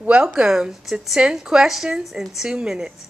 Welcome to 10 questions in 2 minutes.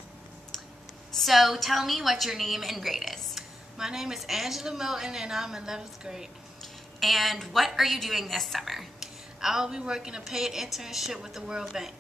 So tell me what your name and grade is. My name is Angela Moten and I'm in 11th grade. And what are you doing this summer? I'll be working a paid internship with the World Bank.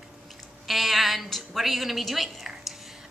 And what are you going to be doing there?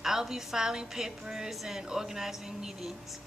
I'll be filing papers and organizing meetings.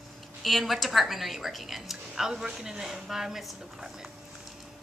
And what department are you working in? I'll be working in the environmental department.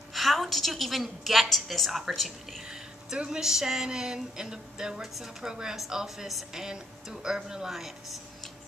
How did you even get this opportunity? Through Ms. Shannon in the, that works in the programs office and through Urban Alliance.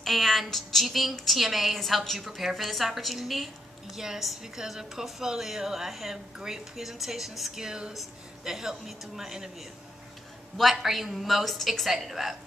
And do you think TMA has helped you prepare for this opportunity? Yes, because of portfolio, I have great presentation skills that help me through my interview. What are you most excited about?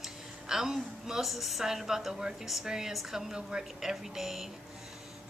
I'm most excited about the work experience, coming to work every day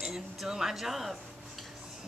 and doing my job.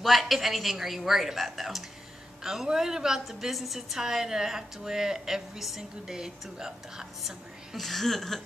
What, if anything, are you worried about though? I'm worried about the business attire that I have to wear every single day throughout the hot summer.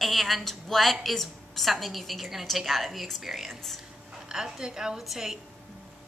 and what is something you think you're going to take out of the experience? I think I would take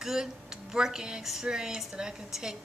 good working experience that I can take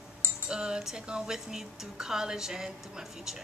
uh, take on with me through college and through my future.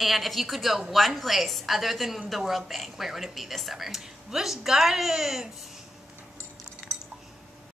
And if you could go one place other than the World Bank, where would it be this summer? Busch Gardens!